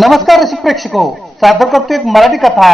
नमस्कार रसिक प्रेक्षक हो सादर करतो एक मराठी कथा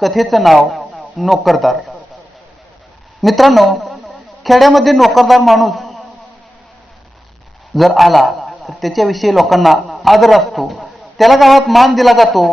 कथेचं नाव नोकरदार. मित्रांनो खेड्यामध्ये नोकरदार माणूस जर आला तर त्याच्याविषयी लोकांना आदर असतो. त्याला गावात मान दिला जातो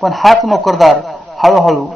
पण हाच नोकरदार हळूहळू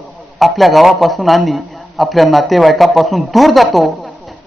आपल्या गावापासून आणि आपल्या नातेवाईकापासून दूर जातो.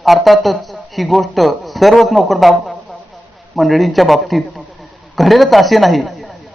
अर्थातच ही गोष्ट सर्वच नोकरदार मंडळींच्या बाबतीत घडेलच असे नाही.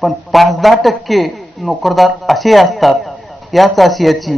पण पाच दहा टक्के नोकरदार असे असतात याच आशियाची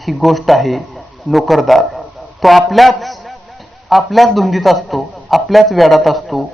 ही गोष्ट आहे नोकरदार. तो आपल्याच आपल्याच धुंदीत असतो आपल्याच वेडात असतो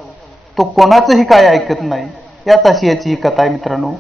तो कोणाचंही काय ऐकत नाही याच आशियाची ही कथा आहे मित्रांनो.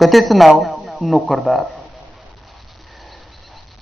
कथेचं नाव नोकरदार.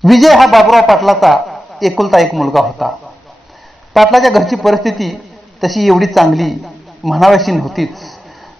विजय हा बाबुराव पाटलाचा एकुलता एक मुलगा होता. पाटलाच्या घरची परिस्थिती तशी एवढी चांगली म्हणाव्याशी नव्हतीच.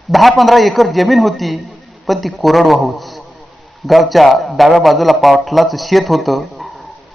दहा पंधरा एकर जमीन होती पण ती कोरडवाहूच गावच्या डाव्या बाजूला पाटलाचं शेत होतं.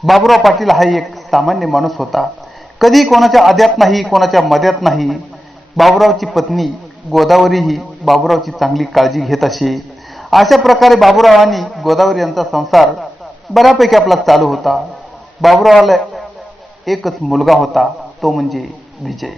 बाबुराव पाटील हा एक सामान्य माणूस होता. कधी कोणाच्या आद्यात नाही कोणाच्या मद्यात नाही. बाबुरावची पत्नी गोदावरी ही बाबुरावची चांगली काळजी घेत असे. अशा प्रकारे बाबुराव आणि गोदावरी यांचा संसार बऱ्यापैकी आपला चालू होता. बाबुरावाला एकच मुलगा होता तो म्हणजे विजय.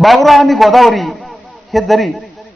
बाबुराव आणि गोदावरी हे जरी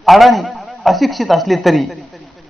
अडाणी अशिक्षित असले तरी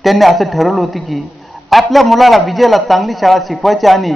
त्यांनी असं ठरवलं होते की आपल्या मुलाला विजयला चांगली शाळा शिकवायची आणि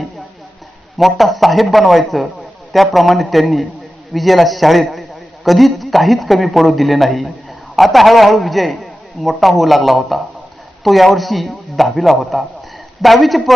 मोठा साहेब बनवायचं. त्याप्रमाणे त्यांनी विजयला शाळेत कधीच काहीच कमी पडू दिले नाही. आता हळूहळू विजय मोठा होऊ लागला होता. तो यावर्षी दहावीला होता. दहावीची प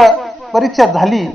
परीक्षा झाली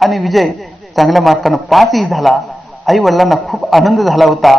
आणि विजय चांगल्या मार्कानं पासही झाला. आई वडिलांना खूप आनंद झाला होता.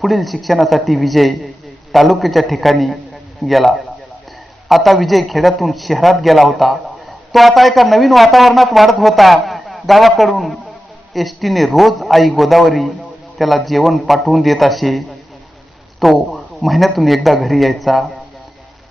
पुढील शिक्षणासाठी विजय तालुक्याच्या ठिकाणी गेला. आता विजय खेड्यातून शहरात गेला होता. तो आता एका नवीन वातावरणात वाढत होता. गावाकडून एसटीने रोज आई गोदावरी त्याला जेवण पाठवून देत असे. तो महिन्यातून एकदा घरी यायचा.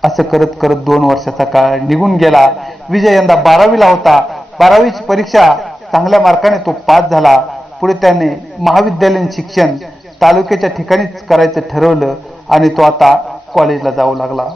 असं करत करत दोन वर्षाचा काळ निघून गेला. विजय यंदा बारावीला होता. बारावीची परीक्षा चांगल्या मार्काने तो पास झाला. पुढे त्याने महाविद्यालयीन शिक्षण तालुक्याच्या ठिकाणीच करायचं ठरवलं आणि तो आता कॉलेजला जाऊ लागला.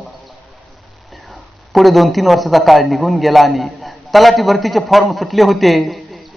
पुढे दोन तीन वर्षाचा काळ निघून गेला आणि तलाठी भरतीचे फॉर्म सुटले होते.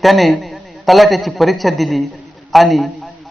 त्याने तलाट्याची परीक्षा दिली आणि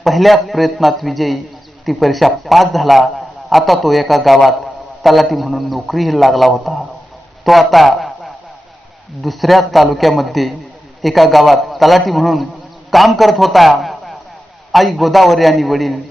पहिल्याच प्रयत्नात विजयी. ती परीक्षा पास झाला. आता तो एका गावात तलाठी म्हणून नोकरीही लागला होता. तो आता दुसऱ्या तालुक्यामध्ये एका गावात तलाठी म्हणून काम करत होता. आई गोदावरी आणि वडील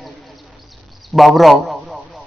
बाबुराव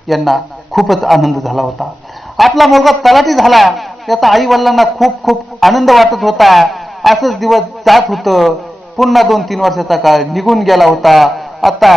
यांना खूपच आनंद झाला होता. आपला मुलगा तलाठी झाला त्याचा आई वडिलांना खूप खूप आनंद वाटत होता. असंच दिवस जात होतं. पुन्हा दोन तीन वर्षाचा काळ निघून गेला होता. आता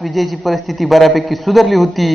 विजयची परिस्थिती बऱ्यापैकी सुधारली होती.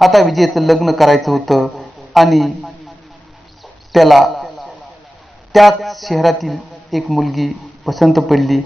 आता विजयचं लग्न करायचं होतं आणि त्याला त्याच शहरातील एक मुलगी पसंत पडली.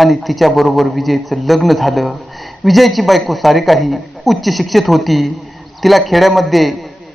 आणि तिच्याबरोबर विजयचं लग्न झालं. विजयची बायको सारिका ही उच्च शिक्षित होती. तिला खेड्यामध्ये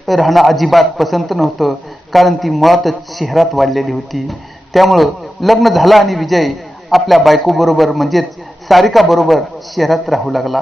राहणं अजिबात पसंत नव्हतं कारण ती मुळातच शहरात वाढलेली होती. त्यामुळं लग्न झालं आणि विजय आपल्या बायकोबरोबर म्हणजेच सारिका बरोबर शहरात राहू लागला.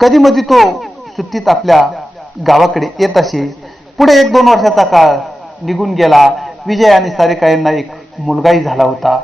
कधी मधी तो सुट्टीत आपल्या गावाकडे येत असे. पुढे एक दोन वर्षाचा काळ निघून गेला. विजय आणि सारिका यांना एक मुलगाही झाला होता.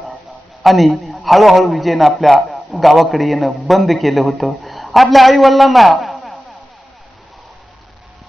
आणि हळूहळू विजयनं आपल्या गावाकडे येणं बंद केलं होतं. आपल्या आई वडिलांना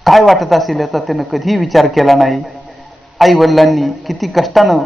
काय वाटत असेल याचा त्यानं कधीही विचार केला नाही. आई वडिलांनी किती कष्टानं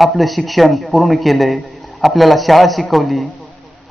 आपलं शिक्षण पूर्ण केलंय. आपल्याला शाळा शिकवली.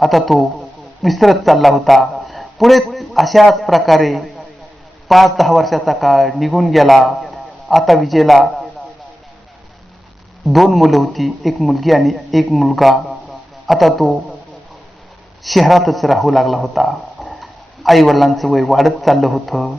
आता तो विसरत चालला होता. पुढे अशाच प्रकारे पाच दहा वर्षाचा काळ निघून गेला. आता विजयला दोन मुलं होती एक मुलगी आणि एक मुलगा. आता तो शहरातच राहू लागला होता. आई वडिलांचं वय वाढत चाललं होतं.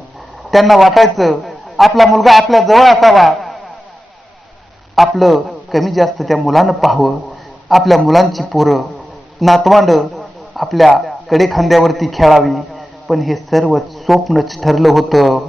त्यांना वाटायचं आपला मुलगा आपल्या जवळ असावा. आपलं कमी जास्त त्या मुलानं पाहावं. आपल्या मुलांची पोरं नातवांड आपल्या कडे खांद्यावरती खेळावी. पण हे सर्व स्वप्नच ठरलं होतं.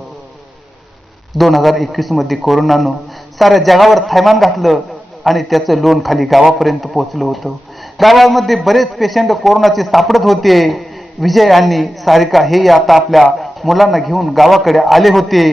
दोन हजार एकवीसमध्ये कोरोनानं साऱ्या जगावर थैमान घातलं. आणि त्याचं लोन खाली गावापर्यंत पोहोचलं होतं. गावामध्ये बरेच पेशंट कोरोनाचे सापडत होते. विजय आणि सारिका हे आता आपल्या मुलांना घेऊन गावाकडे आले होते.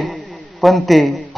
पण ते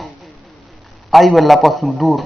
आईवडिलापासून दूर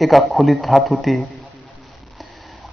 एका खोलीत राहत होते.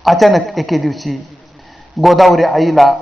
अचानक एके दिवशी गोदावरी आईला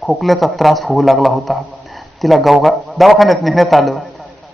खोकल्याचा त्रास होऊ लागला होता. तिला गवगा दवाखान्यात नेण्यात आलं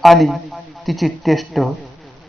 आणि तिची टेस्ट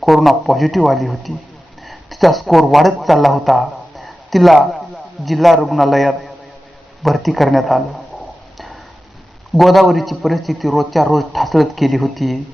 कोरोना पॉझिटिव्ह आली होती. तिचा स्कोर वाढत चालला होता. तिला जिल्हा रुग्णालयात भरती करण्यात आलं. गोदावरीची परिस्थिती रोजच्या रोज ढासळत गेली होती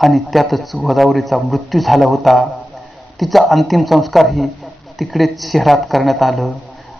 आणि त्यातच गोदावरीचा मृत्यू झाला होता. तिचा अंतिम संस्कारही तिकडेच शहरात करण्यात आलं.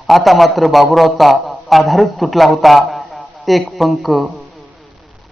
आता मात्र बाबुरावचा आधारच तुटला होता. एक पंख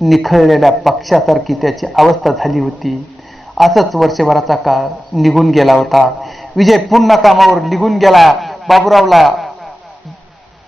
निखळलेल्या पक्षासारखी त्याची अवस्था झाली होती. असंच वर्षभराचा काळ निघून गेला होता. विजय पुन्हा कामावर निघून गेला. बाबूरावला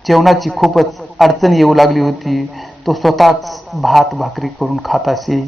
जेवणाची खूपच अडचण येऊ लागली होती. तो स्वतःच भात भाकरी करून खात असे.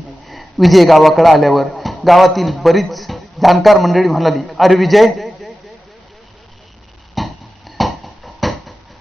विजय गावाकडे आल्यावर गावातील बरीच जाणकार मंडळी म्हणाली अरे विजय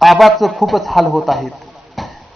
आबाचं खूपच हाल होत आहेत.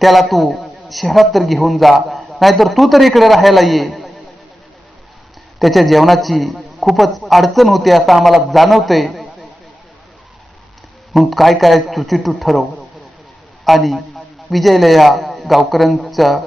त्याला तू शहरात तर घेऊन जा. नाहीतर तू तर इकडे राहायला ये. त्याच्या जेवणाची खूपच अडचण होते असं आम्हाला जाणवतंय. मग काय करायचं तुझी ठरव? आणि विजयला या गावकऱ्यांचा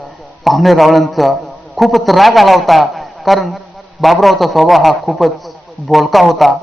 पाहुणे रावळ्यांचा खूपच राग आला होता. कारण बाबरावचा स्वभाव हा खूपच बोलका होता.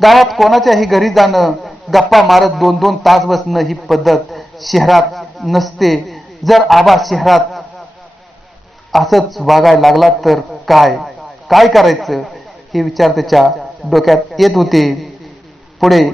गावात कोणाच्याही घरी जाणं गप्पा मारत दोन दोन तास बसणं ही पद्धत शहरात नसते. जर आबा शहरात असंच वागायला लागला तर काय? काय करायचं? हे विचार त्याच्या डोक्यात येत होते. पुढे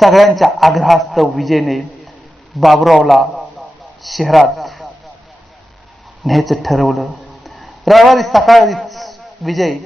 सगळ्यांच्या आग्रहास्त विजयने बाबुरावला शहरात न्यायचं ठरवलं. रविवारी सकाळीच विजय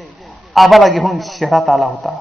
आबाला घेऊन शहरात आला होता.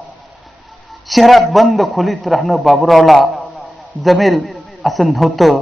शहरात बंद खोलीत राहणं बाबुरावला जमेल असं नव्हतं.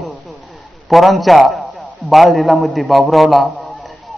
पोरांच्या बाळलीलामध्ये बाबुरावला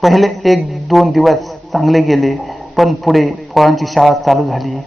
पहिले एक दोन दिवस चांगले गेले. पण पुढे पोरांची शाळा चालू झाली.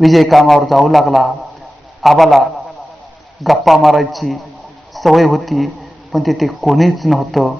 विजय कामावर जाऊ लागला. आबाला गप्पा मारायची सवय होती पण तिथे कोणीच नव्हतं.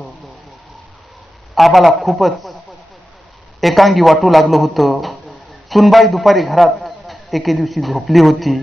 आबाला खूपच एकांगी वाटू लागलं होतं. सुनबाई दुपारी घरात एके दिवशी झोपली होती.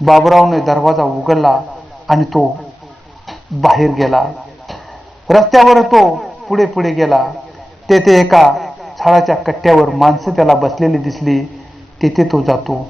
बाबुरावने दरवाजा उघडला आणि तो बाहेर गेला. रस्त्यावर तो पुढे पुढे गेला. तेथे एका झाडाच्या कट्ट्यावर माणसं त्याला बसलेली दिसली तेथे तो जातो.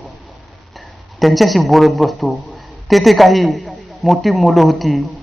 त्यांच्याशी बोलत बसतो. तेथे काही मोठी मुलं होती.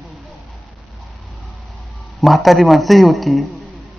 म्हातारी माणसंही होती.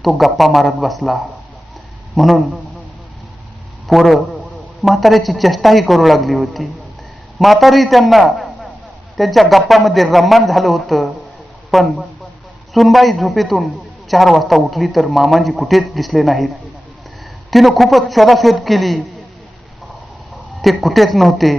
तो गप्पा मारत बसला. म्हणून पोरं म्हाताऱ्याची चेष्टाही करू लागली होती. म्हातारी त्यांना त्यांच्या गप्पामध्ये रम्मान झालं होतं. पण सुनबाई झोपेतून चार वाजता उठली तर मामांजी कुठेच दिसले नाहीत. तिनं खूपच शोधाशोध केली. ते कुठेच नव्हते.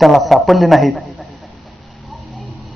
त्याला सापडले नाहीत.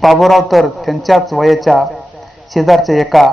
बाबूराव तर त्यांच्याच वयाच्या शेजारच्या एका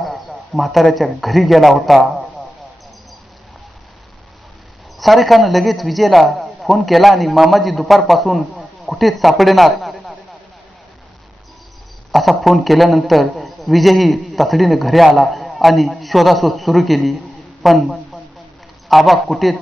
म्हाताऱ्याच्या घरी गेला होता. सारिकानं लगेच विजयला फोन केला आणि मामाजी दुपारपासून कुठेच सापडेनात असा फोन केल्यानंतर विजयही तातडीने घरी आला आणि शोधाशोध सुरू केली. पण आबा कुठेच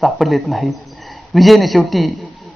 सापडलेत नाहीत. विजयने शेवटी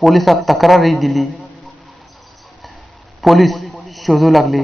पोलिसात तक्रारही दिली. पोलीस शोधू लागले.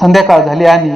संध्याकाळ झाली आणि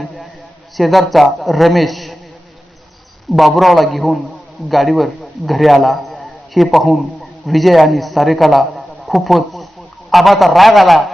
शेजारचा रमेश बाबुरावला घेऊन गाडीवर घरी आला. हे पाहून विजय आणि सारिकाला खूपच आबाचा राग आला.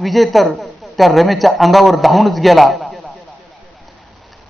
विजय तर त्या रमेशच्या अंगावर धावूनच गेला.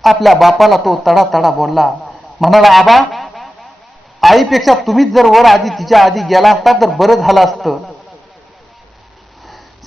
आपल्या बापाला तो तडा तडा बोलला म्हणाला आबा आईपेक्षा तुम्हीच जर वर आधी तिच्या आधी गेला असता तर बरं झालं असतं.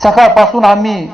सकाळपासून आम्ही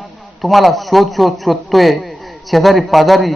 तुम्हाला शोध शोध शोधतोय. शेजारी पाजारी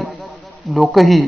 लोकही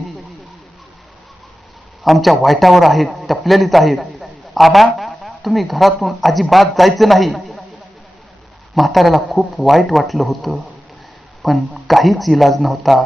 आमच्या वाईटावर आहेत टपलेलीच आहेत. आबा तुम्ही घरातून अजिबात जायचं नाही. म्हाताऱ्याला खूप वाईट वाटलं होतं पण काहीच इलाज नव्हता.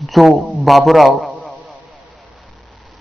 जो बाबूराव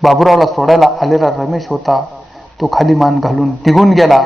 बाबुरावला सोडायला आलेला रमेश होता तो खाली मान घालून निघून गेला.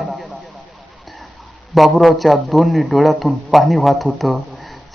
बाबुरावच्या दोन्ही डोळ्यातून पाणी वाहत होतं.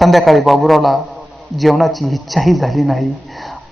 संध्याकाळी बाबुरावला जेवणाची इच्छाही झाली नाही.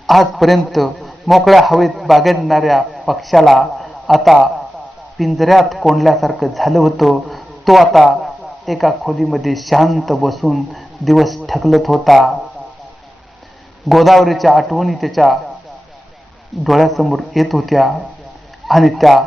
आजपर्यंत मोकळ्या हवेत बागडणाऱ्या पक्षाला आता पिंजऱ्यात कोंडल्यासारखं झालं होतं. तो आता एका खोलीमध्ये शांत बसून दिवस ठकलत होता. गोदावरीच्या आठवणी त्याच्या डोळ्यासमोर येत होत्या आणि त्या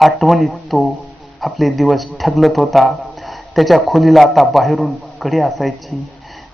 आठवणीत तो आपले दिवस ठगलत होता. त्याच्या खोलीला आता बाहेरून कडी असायची.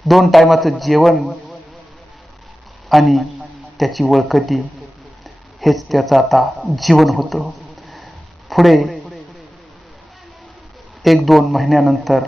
दोन टायमाचं जेवण आणि त्याची वळकटी. हेच त्याचं आता जीवन होतं. पुढे एक दोन महिन्यानंतर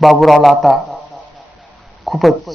बाबूरावला आता खूपच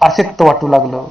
आसक्त वाटू लागलं.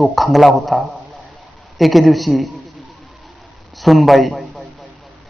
तो खंगला होता. एके दिवशी सुनबाई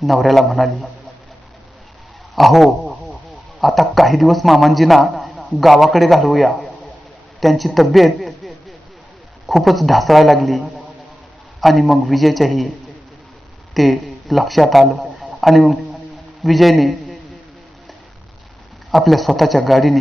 नवऱ्याला म्हणाली अहो आता काही दिवस मामांजीना गावाकडे घालवूया. त्यांची तब्येत खूपच ढासळायला लागली आणि मग विजयच्याही ते लक्षात आलं आणि मग विजयने आपल्या स्वतःच्या गाडीने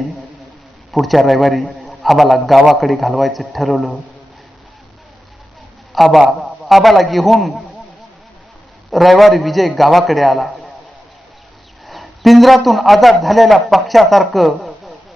पुढच्या रविवारी आम्हाला गावाकडे घालवायचं ठरवलं. आबा आबाला घेऊन रविवारी विजय गावाकडे आला. पिंजरातून आजाद झालेल्या पक्षासारखं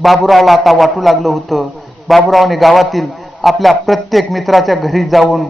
बाबूरावला आता वाटू लागलं होतं. बाबूरावने गावातील आपल्या प्रत्येक मित्राच्या घरी जाऊन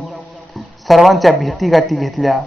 सर्वांच्या भेटीगाठी घेतल्या.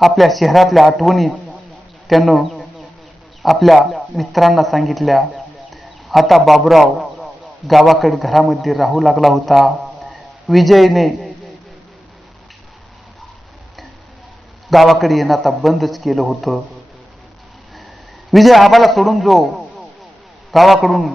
आपल्या शहरातल्या आठवणी त्यानं आपल्या मित्रांना सांगितल्या. आता बाबूराव गावाकडे घरामध्ये राहू लागला होता. विजयने गावाकडे येणं आता बंदच केलं होतं. विजय आबाला सोडून जो गावाकडून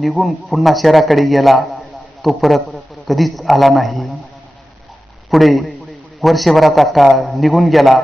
निघून पुन्हा शहराकडे गेला तो परत कधीच आला नाही. पुढे वर्षभराचा काळ निघून गेला.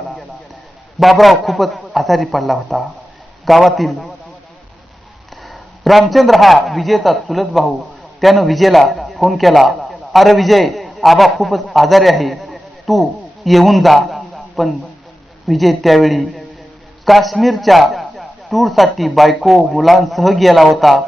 बाबराव खूपच आजारी पडला होता. गावातील रामचंद्र हा विजयचा चुलत भाऊ. त्यानं विजयला फोन केला अरे विजय आबा खूपच आजारी आहे. तू येऊन जा पण विजय त्यावेळी काश्मीरच्या टूरसाठी बायको मुलांसह गेला होता.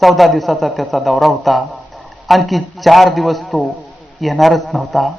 चौदा दिवसाचा त्याचा दौरा होता. आणखी चार दिवस तो येणारच नव्हता.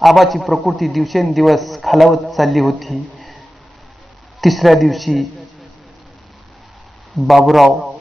आबाची प्रकृती दिवसेंदिवस खालावत चालली होती. तिसऱ्या दिवशी बाबूराव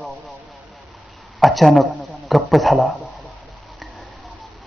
अचानक गप्प झाला.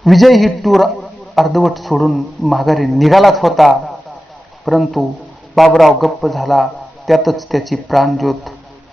विजय ही टूर अर्धवट सोडून माघारी निघालाच होता. परंतु बाबराव गप्प झाला. त्यातच त्याची प्राणज्योत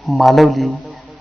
मालवली.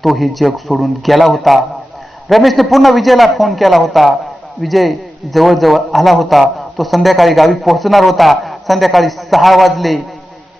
तो हे जग सोडून गेला होता. रमेशने पुन्हा विजयला फोन केला होता. विजय जवळजवळ आला होता. तो संध्याकाळी गावी पोहोचणार होता. संध्याकाळी सहा वाजले.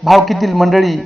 भावकीतील मंडळी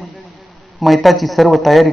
मैताची सर्व तयारी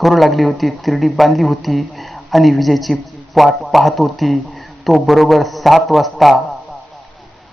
करू लागली होती. तिरडी बांधली होती आणि विजयची वाट पाहत होती. तो बरोबर सात वाजता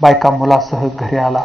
बायका मुलासह घरी आला.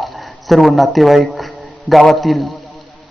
सर्व नातेवाईक गावातील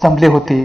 जमले होते.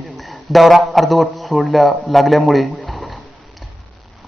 दौरा अर्धवट सोडल्या लागल्यामुळे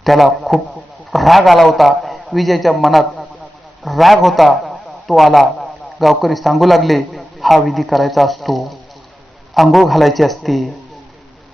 त्याला खूप राग आला होता. विजयच्या मनात राग होता. तो आला. गावकरी सांगू लागले हा विधी करायचा असतो. आंघोळ घालायची असते.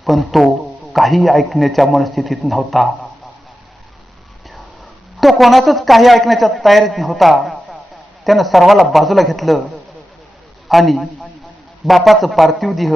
पण तो काही ऐकण्याच्या मनस्थितीत नव्हता. तो कोणाचंच काही ऐकण्याच्या तयारीत नव्हता. त्यानं सर्वाला बाजूला घेतलं आणि बापाचं पार्थिव देह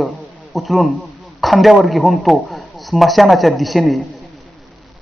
उचलून खांद्यावर घेऊन तो स्मशानाच्या दिशेने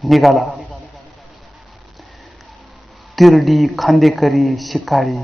निघाला. तिरडी खांदेकरी शिकाळी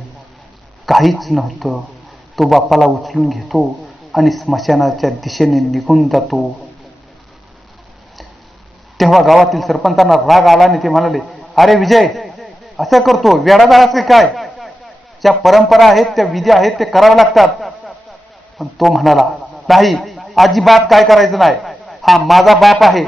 काहीच नव्हतं. तो बापाला उचलून घेतो आणि स्मशानाच्या दिशेने निघून जातो. तेव्हा गावातील सरपंचांना राग आला आणि ते म्हणाले अरे विजय असं करतो वेडा झालास काय? ज्या परंपरा आहेत त्या विधी आहेत ते करावे लागतात. पण तो म्हणाला नाही अजिबात काय करायचं नाही. हा माझा बाप आहे.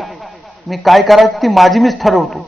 मी काय करायचं ती माझी मीच ठरवतो.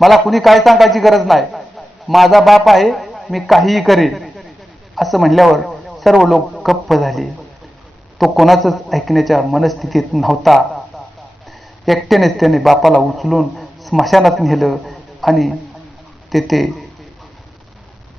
मला कुणी काय सांगायची गरज नाही. माझा बाप आहे मी काहीही करेन. असं म्हणल्यावर सर्व लोक गप्प झाले. तो कोणाचंच ऐकण्याच्या मनस्थितीत नव्हता. एकट्यानेच त्याने बापाला उचलून स्मशानात नेलं आणि तेथे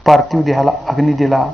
पार्थिव देहाला अग्नी दिला.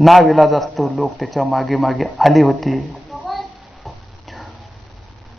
ना वेला जास्त लोक त्याच्यामागे मागे आले होते.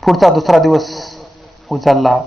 पुढचा दुसरा दिवस उचलला.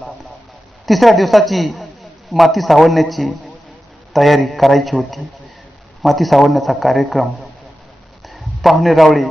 तिसऱ्या दिवसाची माती सावडण्याची तयारी करायची होती. माती सावरण्याचा कार्यक्रम पाहुणे रावळे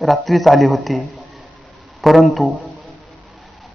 रात्रीच आले होते. परंतु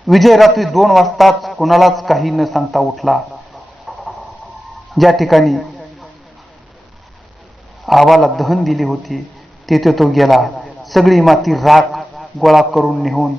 विजय रात्री दोन वाजताच कोणालाच काही न सांगता उठला. ज्या ठिकाणी आवाला दहन दिली होती. तेथे तो गेला. सगळी माती राख गोळा करून नेऊन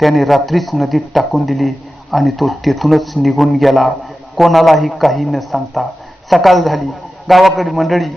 त्याने रात्रीच नदीत टाकून दिली आणि तो तेथूनच निघून गेला. कोणालाही काही न सांगता. सकाळ झाली. गावाकडे मंडळी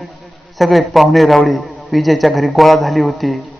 सगळे पाहुणे रावळे विजयच्या घरी गोळा झाले होते.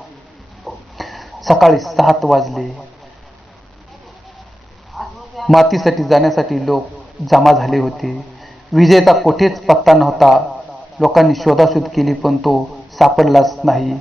सकाळी सात वाजले. मातीसाठी जाण्यासाठी लोक जमा झाले होते. विजयचा कोठेच पत्ता नव्हता. लोकांनी शोधाशोध केली पण तो सापडलाच नाही.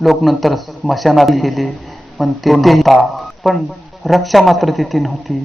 लोक नंतर स्मशानात गेले पण तेथे होता पण रक्षा मात्र तिथे नव्हती.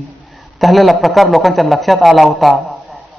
झालेला प्रकार लोकांच्या लक्षात आला होता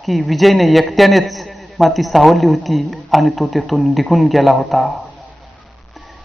की विजयने एकट्यानेच माती सावरली होती आणि तो तेथून निघून गेला होता.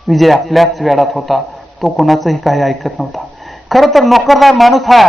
विजय आपल्याच वेळात होता. तो कोणाचंही काही ऐकत नव्हता. खरं तर नोकरदार माणूस हा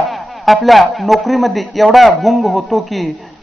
आपल्या नोकरीमध्ये एवढा गुंग होतो की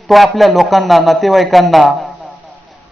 तो आपल्या लोकांना नातेवाईकांना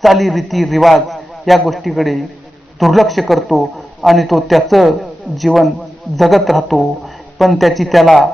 चाली रीती रिवाज या गोष्टीकडे दुर्लक्ष करतो आणि तो त्याचं जीवन जगत राहतो. पण त्याची त्याला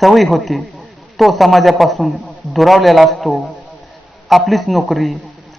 सवय होते. तो समाजापासून दुरावलेला असतो. आपलीच नोकरी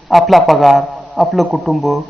आपला पगार आपलं कुटुंब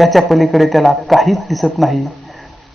याच्या पलीकडे त्याला काहीच दिसत नाही.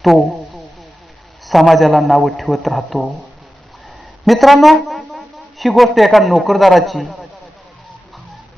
तो समाजाला नावं ठेवत राहतो. मित्रांनो ही गोष्ट एका नोकरदाराची.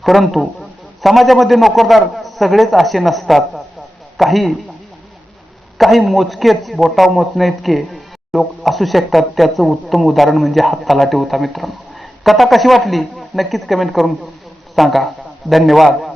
परंतु समाजामध्ये नोकरदार सगळेच असे नसतात. काही काही मोजकेच बोटाव मोजण्या इतके लोक असू शकतात. त्याचं उत्तम उदाहरण म्हणजे हाताला ठेवता होता मित्रांनो. कथा कशी वाटली? नक्कीच कमेंट करून सांगा. धन्यवाद.